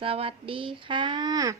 สวัสดีค่ะ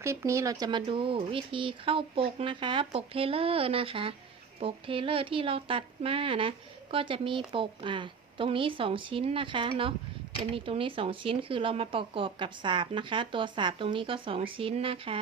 คลิปนี้เราจะมาดูวิธีเข้าปกนะคะ ปกเทเลอร์นะคะ ปกเทเลอร์ที่เราตัดมานะ ก็จะมีปกอ่าตรงนี้สองชิ้นนะคะเนาะจะมีตรงนี้สองชิ้นคือเรามาประกอบกับสาบนะคะ ตัวสาบตรงนี้ก็สองชิ้นนะคะ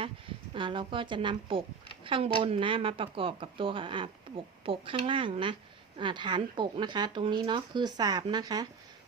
อ่าเราก็จะนำปกข้างบนนะ มาประกอบกับตัวอ่าปกปกข้างล่างนะอ่าฐานปกนะคะ ตรงนี้เนาะคือสาบนะคะ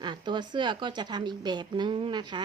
อ่าตัวเสื้อก็จะทำอีกแบบนึงนะคะ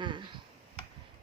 อ่า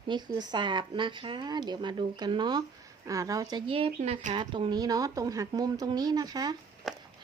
นี่คือสาบนะคะ เดี๋ยวมาดูกันเนาะะเราจะเย็บนะคะ ตรงนี้เนาะตรงหักมุมตรงนี้นะคะ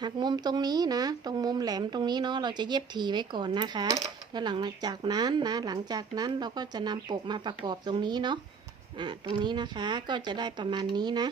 หักมุมตรงนี้นะ ตรงมุมแหลมตรงนี้เนาะเราจะเย็บถีไว้ก่อนนะคะ แล้วหลังจากนั้นนะ หลังจากนั้นเราก็จะนำปกมาประกอบตรงนี้เนาะอ่าตรงนี้นะคะก็จะได้ประมาณนี้นะ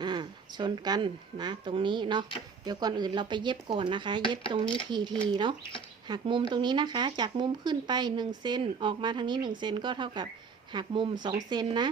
อ่าชนกันนะ ตรงนี้เนาะเดี๋ยวก่อนอื่นเราไปเย็บก่อนนะคะ เย็บตรงนี้ทีๆเนาะหักมุมตรงนี้นะคะ จากมุมขึ้นไป1เซนออกมาทางนี้1เซนก็เท่ากับ หักมุมสองเซนนะ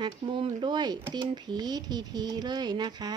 หักมุมด้วยตีนผีทีทีๆเลยนะคะ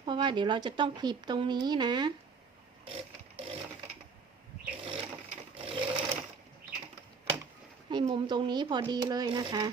เพราะว่าเดี๋ยวเราจะต้องคลิปตรงนี้นะให้มุมตรงนี้พอดีเลยนะคะ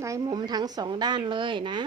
ได้มุมทั้งสองด้านเลยนะ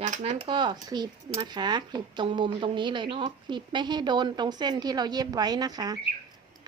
จากนั้นก็คลิปนะคะคลิปตรงมุมตรงนี้เลยเนาะคลิปไม่ให้โดนตรงเส้นที่เราเย็บไว้นะคะ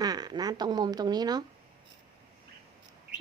อ่านะตรงมุมตรงนี้เนาะ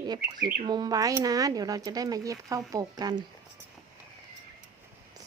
เย็บคลิปมุมไว้นะ เดี๋ยวเราจะได้มาเย็บเข้าปกกัน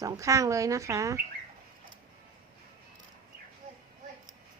สองข้างเลยนะคะ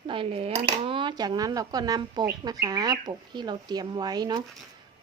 ได้แล้วเนาะจากนั้นเราก็นำปกนะคะ ปกที่เราเตรียมไว้เนาะ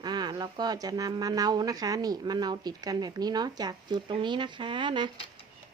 อ่าเราก็จะนำมะเนานะคะ นี่มะเนาติดกันแบบนี้เนาะจากจุดตรงนี้นะคะนะ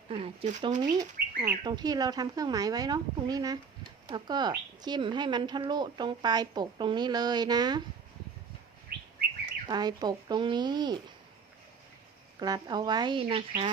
อ่าจุดตรงนี้อ่าตรงที่เราทำเครื่องหมายไว้เนาะตรงนี้นะแล้วก็จิ้มให้มันทะลุตรงปลายปกตรงนี้เลยนะ ปลายปกตรงนี้ กลัดเอาไว้นะคะ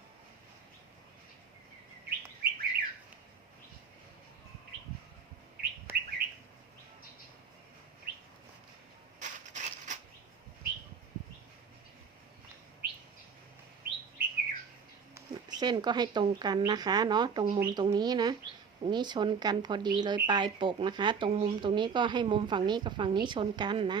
เส้นก็ให้ตรงกันนะคะเนาะตรงมุมตรงนี้นะตรงนี้ชนกันพอดีเลยปลายปกนะคะ ตรงมุมตรงนี้ก็ให้มุมฝั่งนี้กับฝั่งนี้ชนกันนะ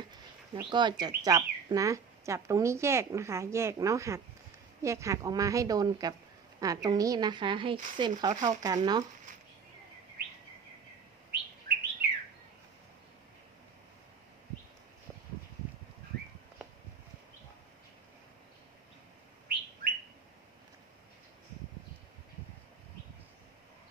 แล้วก็จะจับนะ จับตรงนี้แยกนะคะ แยกเนาะหัก แยกหักออกมาให้โดนกับอ่าตรงนี้นะคะ ให้เส้นเขาเท่ากันเนาะ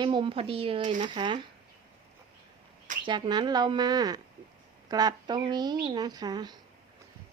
ให้มุมพอดีเลยนะคะ จากนั้นเรามากลัดตรงนี้นะคะ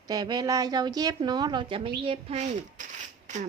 แต่เวลาเราเย็บเนาะเราจะไม่เย็บให้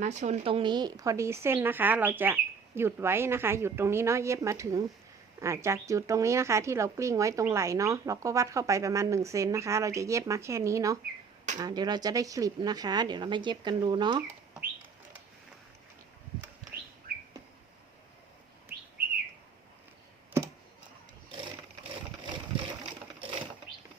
มาชนตรงนี้พอดีเส้นนะคะ เราจะหยุดไว้นะคะ หยุดตรงนี้เนาะเย็บมาถึงาจากจุดตรงนี้นะคะ ที่เรากลิ้งไว้ตรงไหล่เนาะเราก็วัดเข้าไปประมาณ1เซนนะคะ เราจะเย็บมาแค่นี้เนาะอ่าเดี๋ยวเราจะได้คลิปนะคะ เดี๋ยวเรามาเย็บกันดูเนาะ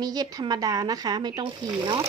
ตรงนี้เย็บธรรมดานะคะ ไม่ต้องผีเนาะ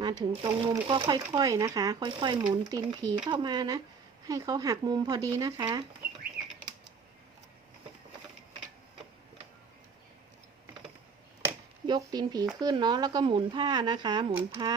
มาถึงตรงมุมก็ค่อยๆนะคะ ค่อยๆหมุนตีนผีเข้ามานะ ให้เขาหักมุมพอดีนะคะ ยกตีนผีขึ้นเนาะแล้วก็หมุนผ้านะคะ หมุนผ้า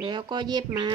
แล้วก็เย็บมา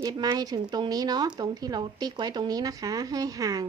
เย็บมาให้ถึงตรงนี้เนาะตรงที่เราติ๊กไว้ตรงนี้นะคะ ให้ห่าง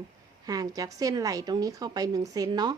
ห่างจากเส้นไหลตรงนี้เข้าไปหนึ่งเซนเนาะ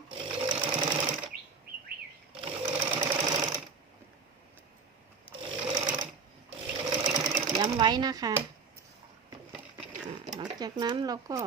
ย้ำไว้นะคะหลังจากนั้นเราก็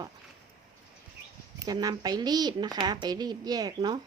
จะนำไปรีดนะคะ ไปรีดแยกเนาะ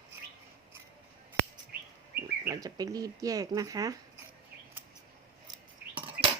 เราจะไปรีดแยกนะคะ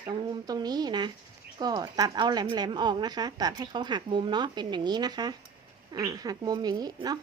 ตรงมุมตรงนี้นะ ก็ตัดเอาแหลมๆออกนะคะ ตัดให้เขาหักมุมเนาะเป็นอย่างนี้นะคะ อ่าหักมุมอย่างนี้เนาะ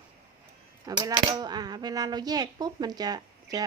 เวลาเราอ่า เวลาเราแยกปุ๊บมันจะจะ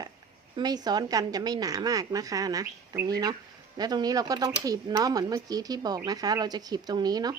ไม่ซ้อนกันจะไม่หนามากนะคะนะตรงนี้เนาะแล้วตรงนี้เราก็ต้องขีบเนาะเหมือนเมื่อกี้ที่บอกนะคะ เราจะขีบตรงนี้เนาะ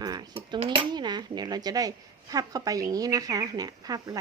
อ่าขีบตรงนี้นะเดี๋ยวเราจะได้พับเข้าไปอย่างนี้นะคะ เนี่ยพับไหล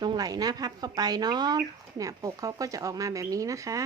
ตรงไหลนะพับเข้าไปเนาะเนี่ยปกเขาก็จะออกมาแบบนี้นะคะ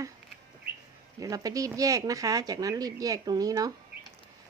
เดี๋ยวเราไปรีดแยกนะคะ จากนั้นรีดแยกตรงนี้เนาะ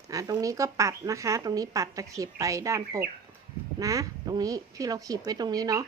อ่าตรงนี้ก็ปัดนะคะ ตรงนี้ปัดตะเข็บไปด้านปกนะ ตรงนี้ที่เราขีบไว้ตรงนี้เนาะ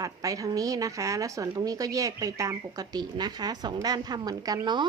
ปัดไปทางนี้นะคะ แล้วส่วนตรงนี้ก็แยกไปตามปกตินะคะสองด้านทำเหมือนกันเนาะ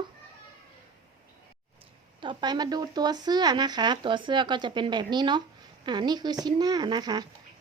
ต่อไปมาดูตัวเสื้อนะคะ ตัวเสื้อก็จะเป็นแบบนี้เนาะอ่านี่คือชิ้นหน้านะคะ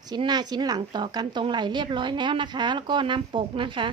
ชิ้นหน้าชิ้นหลังต่อกันตรงไหลเรียบร้อยแล้วนะคะ แล้วก็นำปกนะคะ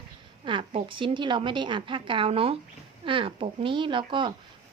อ่าปกชิ้นที่เราไม่ได้อัดผ้ากาวเนาะ อ่าปกนี้แล้วก็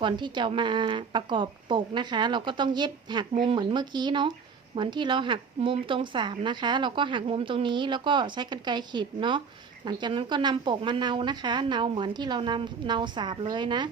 ก่อนที่จะมาประกอบปกนะคะ เราก็ต้องเย็บหักมุมเหมือนเมื่อกี้เนาะเหมือนที่เราหักมุมตรงสามนะคะ เราก็หักมุมตรงนี้แล้วก็ใช้กรรไกรขีดเนาะหลังจากนั้นก็นำปกมาเนานะคะ เนาเหมือนที่เรานำเนาสาบเลยนะ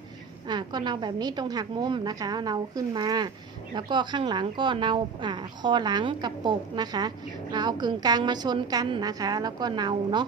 อ่าก็เนาแบบนี้ตรงหักมุมนะคะ เนาขึ้นมา แล้วก็ข้างหลังก็เนาอ่าคอหลังกับปกนะคะเอากึ่งกลางมาชนกันนะคะ แล้วก็เนาเนาะ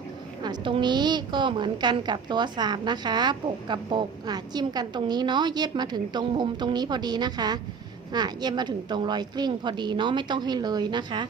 ตรงนี้ก็เหมือนกันกับตัวสาบนะคะ ปกกับปกจิ้มกันตรงนี้เนาะเย็บมาถึงตรงมุมตรงนี้พอดีนะคะเย็บมาถึงตรงรอยกลิ้งพอดีเนาะไม่ต้องให้เลยนะคะ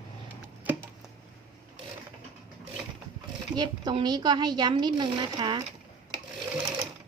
เย็บตรงนี้ก็ให้ย้ำนิดนึงนะคะ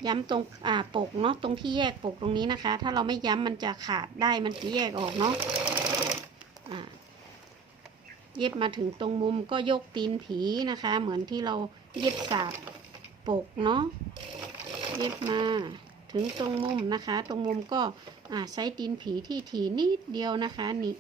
ย้ำตรงปกเนาะตรงที่แยกปกตรงนี้นะคะ ถ้าเราไม่ย้ำมันจะขาดได้มันจะแยกออกเนาะเย็บมาถึงตรงมุมก็ยกตีนผีนะคะ เหมือนที่เรา เย็บสาบปกเนาะเย็บมาถึงตรงมุมนะคะ ตรงมุมก็ใช้ตีนผีที่ถี่นิดเดียวนะคะนี่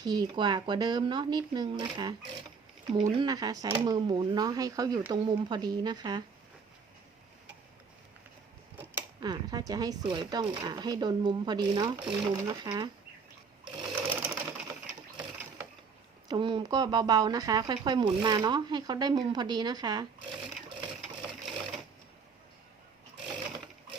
ถี่กว่ากว่าเดิมเนาะนิดนึงนะคะ หมุนนะคะ ใช้มือหมุนเนาะให้เขาอยู่ตรงมุมพอดีนะคะอ่าถ้าจะให้สวยต้องอ่าให้โดนมุมพอดีเนาะตรงมุมนะคะ ตรงมุมก็เบาๆนะคะ ค่อยๆหมุนมาเนาะให้เขาได้มุมพอดีนะคะ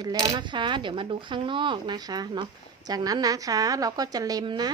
ร็จแล้วนะคะ เดี๋ยวมาดูข้างนอกนะคะเนาะจากนั้นนะคะเราก็จะเล็มนะ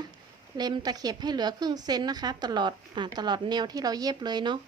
เล็มตะเข็บให้เหลือครึ่งเซนนะคะ ตลอดอ่าตลอดแนวที่เราเย็บเลยเนาะ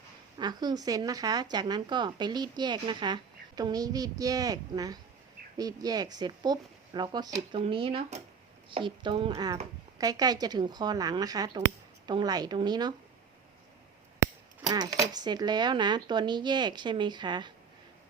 อ่าครึ่งเซนนะคะ จากนั้นก็ไปรีดแยกนะคะ ตรงนี้รีดแยกนะ รีดแยกเสร็จปุ๊บ เราก็ขีดตรงนี้เนาะขีดตรงอ่าใกล้ๆจะถึงคอหลังนะคะ ตรงตรงไหล่ตรงนี้เนาะอ่าขีดเสร็จแล้วนะ ตัวนี้แยกใช่ไหมคะ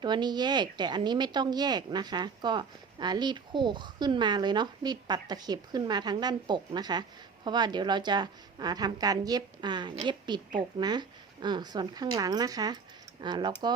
ตัวนี้แยกแต่อันนี้ไม่ต้องแยกนะคะ ก็รีดคู่ขึ้นมาเลยเนาะรีดปัดตะเข็บขึ้นมาทางด้านปกนะคะ เพราะว่าเดี๋ยวเราจะาทำการเย็บเย็บปิดปกนะส่วนข้างหลังนะคะอ่าเราก็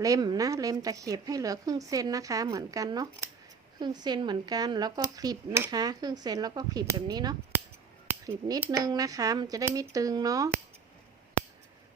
เล็มนะเล็มตะเข็บให้เหลือครึ่งเซนนะคะ เหมือนกันเนาะครึ่งเซนเหมือนกันแล้วก็คลิปนะคะ ครึ่งเซนแล้วก็คลิปแบบนี้เนาะคลิปนิดนึงนะคะ มันจะได้ไม่ตึงเนาะ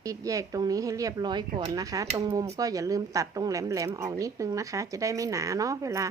รีดแยกตรงนี้ให้เรียบร้อยก่อนนะคะ ตรงมุมก็อย่าลืมตัดตรงแหลมๆออกนิดนึงนะคะ จะได้ไม่หนาเนาะเวลา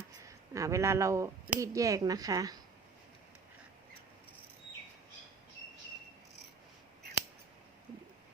เวลาเรารีดแยกนะคะ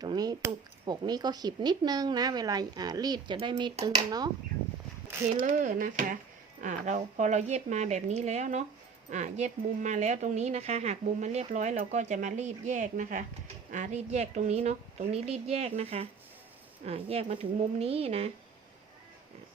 ตรงนี้ตรงปกนี้ก็ขีบนิดนึงนะ เวลารีดจะได้ไม่ตึงเนาะเทเลอร์นะคะอ่าเราพอเราเย็บมาแบบนี้แล้วเนาะ อ่าเย็บมุมมาแล้วตรงนี้นะคะ หากมุมมาเรียบร้อยเราก็จะมารีดแยกนะคะ อ่ารีดแยกตรงนี้เนาะตรงนี้รีดแยกนะคะ อ่าแยกมาถึงมุมนี้นะ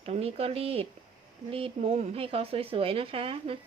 ตรงนี้ก็รีดรีดมุมให้เขาสวยๆนะคะนะ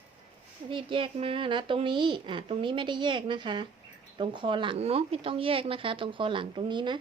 รีดแยกมานะตรงนี้อ่าตรงนี้ไม่ได้แยกนะคะ ตรงคอหลังเนาะไม่ต้องแยกนะคะ ตรงคอหลังตรงนี้นะ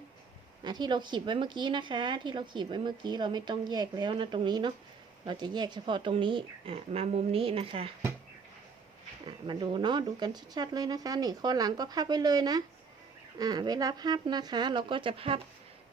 อ่าที่เราขีดไว้เมื่อกี้นะคะ ที่เราขีดไว้เมื่อกี้เราไม่ต้องแยกแล้วนะตรงนี้เนาะเราจะแยกเฉพาะตรงนี้อ่ามามุมนี้นะคะ มาดูเนาะดูกันชัดๆเลยนะคะนี่คอหลังก็พับไว้เลยนะอ่าเวลาพับนะคะ เราก็จะพับ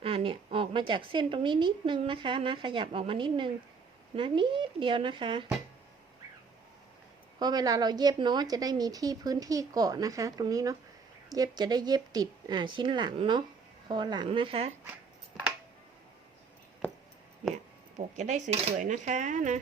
อ่าเนี่ยออกมาจากเส้นตรงนี้นิดนึงนะคะนะขยับออกมานิดนึงนะนิดเดียวนะคะเพราะเวลาเราเย็บเนาะจะได้มีที่พื้นที่เกาะนะคะ ตรงนี้เนาะเย็บจะได้เย็บติดอ่าชิ้นหลังเนาะคอหลังนะคะเนี่ยปกจะได้สวยๆนะคะนะ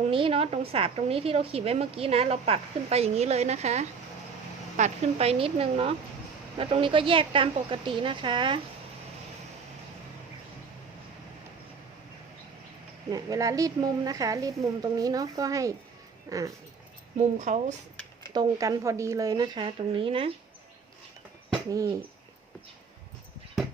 ตรงนี้เนาะตรงสาบตรงนี้ที่เราขีดไว้เมื่อกี้นะ เราปัดขึ้นไปอย่างนี้เลยนะคะ ปัดขึ้นไปนิดนึงเนาะแล้วตรงนี้ก็แยกตามปกตินะคะเนี่ยเวลารีดมุมนะคะรีดมุมตรงนี้เนาะก็ให้อ่ามุมเขาตรงกันพอดีเลยนะคะ ตรงนี้นะ นี่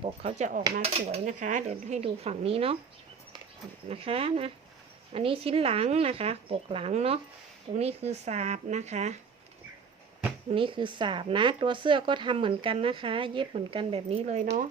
ปกเขาจะออกมาสวยนะคะ เดี๋ยวให้ดูฝั่งนี้เนาะนะคะนะ อันนี้ชิ้นหลังนะคะปกหลังเนาะตรงนี้คือสาบนะคะตรงนี้คือสาบนะ ตัวเสื้อก็ทำเหมือนกันนะคะ เย็บเหมือนกันแบบนี้เลยเนาะ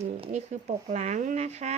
นี่นี่คือปกหลังนะคะ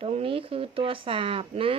ตรงนี้คือตัวสาบนะ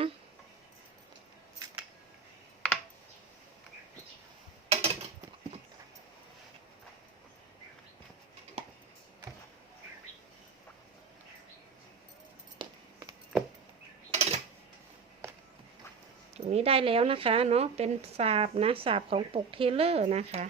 นี้ได้แล้วนะคะเนาะเป็นสาบนะสาบของปกเทเลอร์นะคะ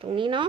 ตรงนี้เนาะ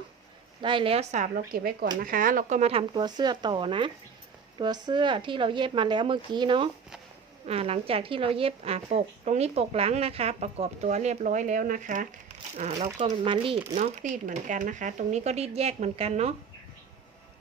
ได้แล้วสาบเราเก็บไว้ก่อนนะคะ เราก็มาทำตัวเสื้อต่อนะ ตัวเสื้อที่เราเย็บมาแล้วเมื่อกี้เนาะอ่าหลังจากที่เราเย็บอ่าปก ตรงนี้ปกหลังนะคะ ประกอบตัวเรียบร้อยแล้วนะคะอ่าเราก็มารีดเนาะรีดเหมือนกันนะคะ ตรงนี้ก็รีดแยกเหมือนกันเนาะ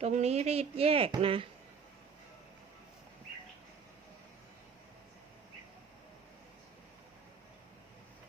ตรงนี้รีดแยกนะ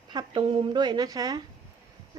พับตรงมุมด้วยนะคะ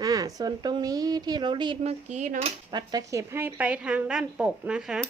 อ่า ส่วนตรงนี้ที่เรารีดเมื่อกี้เนาะ ปัดตะเข็บให้ไปทางด้านปกนะคะ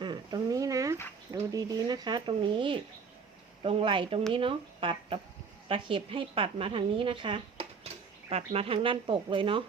อ่า ตรงนี้นะ ดูดีๆนะคะ ตรงนี้ ตรงไหล่ตรงนี้เนาะ ปัดตะตะเข็บให้ปัดมาทางนี้นะคะ ปัดมาทางด้านปกเลยเนาะ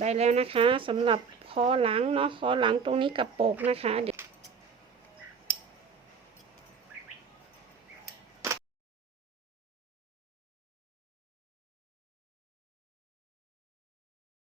ได้แล้วนะคะสำหรับคอหลังเนาะคอหลังตรงนี้กับปกนะคะเดี๋ยว